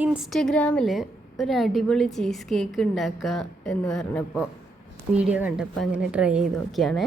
ഇൻസ്റ്റഗ്രാമിൽ ഒരു അടിപൊളി ചീസ് കേക്ക് ഉണ്ടാക്കുക എന്ന് പറഞ്ഞപ്പോൾ വീഡിയോ കണ്ടപ്പോൾ അങ്ങനെ ട്രൈ ചെയ്ത് നോക്കിയാണ്.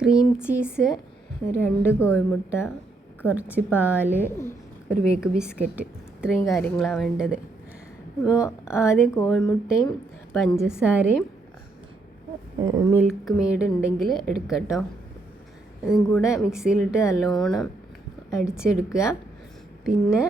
ക്രീം ചീസ് രണ്ട് കോഴിമുട്ട കുറച്ച് പാൽ ഒരു വേക്ക് ബിസ്ക്കറ്റ് ഇത്രയും കാര്യങ്ങളാണ് വേണ്ടത്. അപ്പോൾ ആദ്യം കോഴിമുട്ടയും പഞ്ചസാരയും മിൽക്ക് മെയ്ഡ് ഉണ്ടെങ്കിൽ എടുക്കുക കേട്ടോ അതും കൂടെ മിക്സിയിലിട്ട് നല്ലോണം അടിച്ചെടുക്കുക. പിന്നെ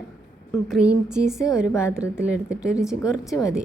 ക്രീം ചീസ് ഒരു പാത്രത്തിലെടുത്തിട്ട് ഒരു കുറച്ച് മതി.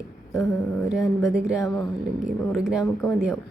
ഒരു അൻപത് ഗ്രാമോ അല്ലെങ്കിൽ നൂറ് ഗ്രാമൊക്കെ മതിയാവും.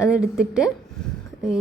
അതെടുത്തിട്ട്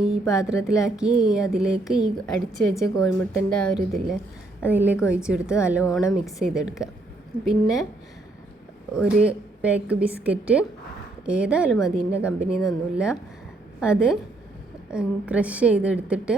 ഈ പാത്രത്തിലാക്കി അതിലേക്ക് ഈ അടിച്ച് വെച്ച കോഴിമുട്ടന്റെ ആ ഒരു ഇതില്ലേ അതിലേക്ക് ഒഴിച്ചെടുത്ത് നല്ലോണം മിക്സ് ചെയ്തെടുക്കുക. പിന്നെ ഒരു പാക്ക് ബിസ്ക്കറ്റ് ഏതായാലും മതി. ഇന്ന കമ്പനിന്നൊന്നുമില്ല അത് ക്രഷ് ചെയ്തെടുത്തിട്ട്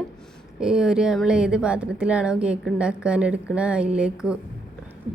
ഈ ഒരു നമ്മൾ ഏത് പാത്രത്തിലാണോ കേക്ക് ഉണ്ടാക്കാൻ എടുക്കണ അതിലേക്ക്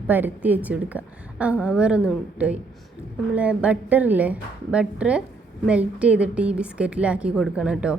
പരത്തി വെച്ച് കൊടുക്കുക. ആ വേറൊന്നും ഇട്ടുപോയി നമ്മളെ ബട്ടറില്ലേ ബട്ടർ മെൽറ്റ് ചെയ്തിട്ട് ഈ ബിസ്ക്കറ്റിലാക്കി കൊടുക്കണം കേട്ടോ.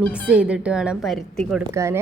മിക്സ് ചെയ്തിട്ട് വേണം പരത്തി കൊടുക്കാൻ.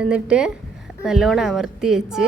എന്നിട്ട് നല്ലോണം അമർത്തി വെച്ച്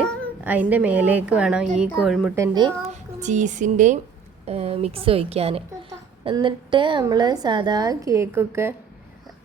അതിന്റെ മേലേക്ക് വേണം ഈ കോഴിമുട്ടന്റെയും ചീസിന്റെയും മിക്സ് ഒഴിക്കാൻ. എന്നിട്ട് നമ്മൾ സാധാ കേക്കൊക്കെ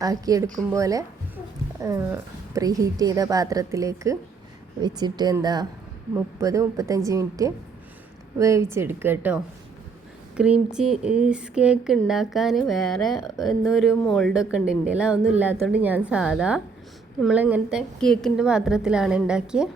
ആക്കിയെടുക്കും പോലെ പ്രീ ഹീറ്റ് ചെയ്ത പാത്രത്തിലേക്ക് വെച്ചിട്ട് എന്താ മുപ്പത് മുപ്പത്തഞ്ച് മിനിറ്റ് വേവിച്ചെടുക്കുക കേട്ടോ. ക്രീം ചീസ് കേക്ക് ഉണ്ടാക്കാൻ വേറെ എന്തോ ഒരു മോൾഡൊക്കെ ഉണ്ട്. ഇന്ത്യയിൽ അതൊന്നും ഇല്ലാത്തതുകൊണ്ട് ഞാൻ സാധാ നമ്മളെങ്ങനത്തെ കേക്കിന്റെ പാത്രത്തിലാണ് ഉണ്ടാക്കിയത്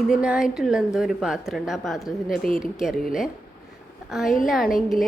ഇതിനായിട്ടുള്ള എന്തോ ഒരു പാത്രമുണ്ട്. ആ പാത്രത്തിന്റെ പേര് എനിക്കറിയില്ലേ. അതിലാണെങ്കിൽ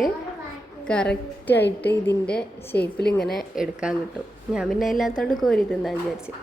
കറക്റ്റായിട്ട് ഇതിന്റെ ഷേപ്പിൽ ഇങ്ങനെ എടുക്കാൻ കിട്ടും. ഞാൻ പിന്നെ അതില്ലാത്തതുകൊണ്ട് കോരി തിന്നാൻ വിചാരിച്ചു.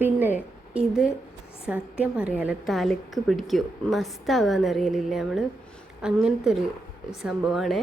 പിന്നെ ഇത് സത്യം പറയാലോ തലക്ക് പിടിക്കും. മസ്താകാന്ന് അറിയലില്ല നമ്മൾ അങ്ങനത്തെ ഒരു സംഭവമാണ്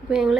അപ്പോൾ ഞങ്ങൾ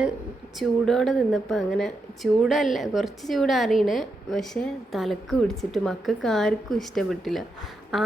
ചൂടോടെ തിന്നപ്പോൾ അങ്ങനെ ചൂടല്ല കുറച്ച് ചൂടാറിയാണ് പക്ഷേ തലക്ക് പിടിച്ചിട്ട് മക്കൾക്ക് ആർക്കും ഇഷ്ടപ്പെട്ടില്ല.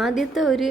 ആദ്യത്തെ ഒരു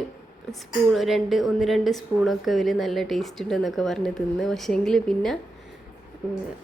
സ്പൂൺ രണ്ട് ഒന്ന് രണ്ട് സ്പൂണൊക്കെ ഇവർ നല്ല ടേസ്റ്റ് ഉണ്ടെന്നൊക്കെ പറഞ്ഞ് തിന്ന്. പക്ഷേങ്കിൽ പിന്നെ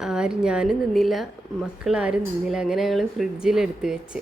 ആരും ഞാനും നിന്നില്ല മക്കളാരും നിന്നില്ല. അങ്ങനെ ഞങ്ങൾ ഫ്രിഡ്ജിലെടുത്ത് വെച്ച്.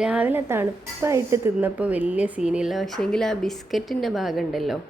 രാവിലെ തണുപ്പായിട്ട് തിന്നപ്പോൾ വലിയ സീനില്ല പക്ഷേങ്കിൽ ആ ബിസ്ക്കറ്റിന്റെ ഭാഗം ഉണ്ടല്ലോ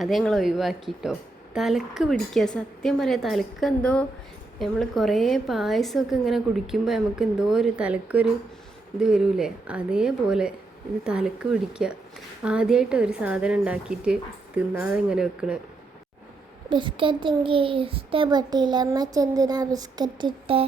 അത് ഞങ്ങൾ ഒഴിവാക്കിട്ടോ. തലക്ക് പിടിക്കുക. സത്യം പറയാം തലക്ക് എന്തോ നമ്മൾ കുറേ പായസമൊക്കെ ഇങ്ങനെ കുടിക്കുമ്പോൾ നമുക്ക് എന്തോ ഒരു തലക്കൊരു ഇത് വരൂലേ? അതേപോലെ ഇത് തലക്ക് പിടിക്കുക. ആദ്യമായിട്ട് ഒരു സാധനം ഉണ്ടാക്കിയിട്ട് തിന്നാതെ ഇങ്ങനെ വെക്കണേ. ബിസ്ക്കറ്റ് എനിക്ക് ഇഷ്ടപ്പെട്ടില്ല. അമ്മ എന്തിനാ ബിസ്ക്കറ്റ് ഇട്ടേ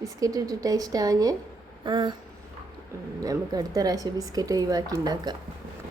ബിസ്ക്കറ്റ് ഇട്ടിട്ട് ഇഷ്ടമാഞ്ഞ് ആ നമുക്ക് അടുത്ത പ്രാവശ്യം ബിസ്ക്കറ്റ് ഒഴിവാക്കി ഉണ്ടാക്കാം.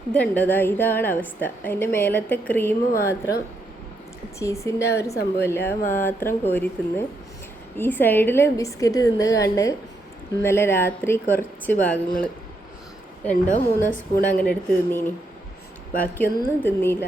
ഇതുണ്ടോ ഇതാണ് അവസ്ഥ. അതിന്റെ മേലത്തെ ക്രീം മാത്രം ചീസിന്റെ ആ ഒരു സംഭവമല്ല. മാത്രം കോരി തിന്ന്. ഈ സൈഡിൽ ബിസ്ക്കറ്റ് തിന്ന് കണ്ട് ഇന്നലെ രാത്രി കുറച്ച് ഭാഗങ്ങൾ രണ്ടോ മൂന്നോ സ്പൂൺ അങ്ങനെ എടുത്ത് തിന്നീനി. ബാക്കിയൊന്നും തിന്നിയില്ല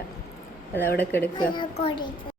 അതവിടെ കിടക്കുക